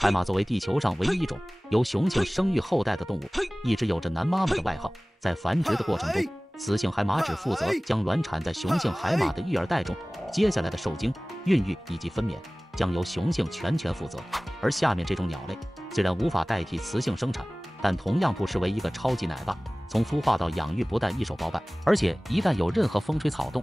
海马作为地球上唯一一种由雄性生育后代的动物，一直有着“男妈妈”的外号。在繁殖的过程中，雌性海马只负责将卵产在雄性海马的育儿袋中，接下来的受精、孕育以及分娩将由雄性全权负责。而下面这种鸟类虽然无法代替雌性生产，但同样不失为一个超级奶爸。从孵化到养育，不但一手包办，而且一旦有任何风吹草动，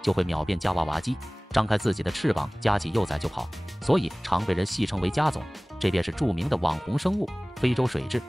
就会秒变夹娃娃机，张开自己的翅膀，夹起幼崽就跑，所以常被人戏称为家总。这便是著名的网红生物——非洲水蛭。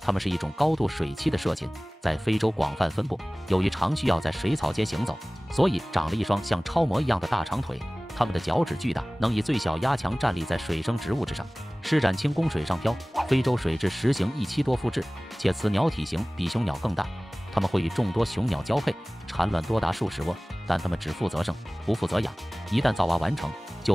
它们是一种高度水栖的涉禽，在非洲广泛分布。由于常需要在水草间行走，所以长了一双像超模一样的大长腿。它们的脚趾巨大，能以最小压强站立在水生植物之上，施展轻功水上漂。非洲水蛭实行一妻多夫制，且雌鸟体型比雄鸟更大。它们会与众多雄鸟交配，产卵多达数十窝，但它们只负责生，不负责养。一旦造娃完成，就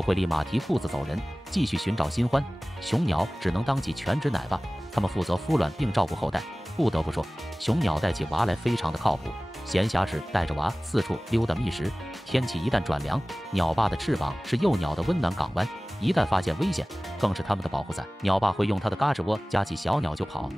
会立马提裤子走人，继续寻找新欢。雄鸟只能当起全职奶爸，它们负责孵卵并照顾后代。不得不说，雄鸟带起娃来非常的靠谱。闲暇时带着娃四处溜达觅食，天气一旦转凉，鸟爸的翅膀是幼鸟的温暖港湾，一旦发现危险，更是它们的保护伞。鸟爸会用它的嘎吱窝夹起小鸟就跑。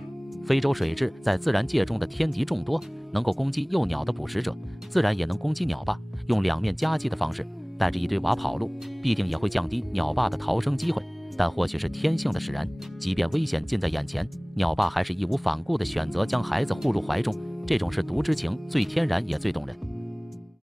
非洲水蛭在自然界中的天敌众多，能够攻击幼鸟的捕食者，自然也能攻击鸟爸。用两面夹击的方式带着一堆娃跑路，必定也会降低鸟爸的逃生机会。但或许是天性的使然，即便危险近在眼前，鸟爸还是义无反顾地选择将孩子护入怀中。这种是毒之情最天然也最动人。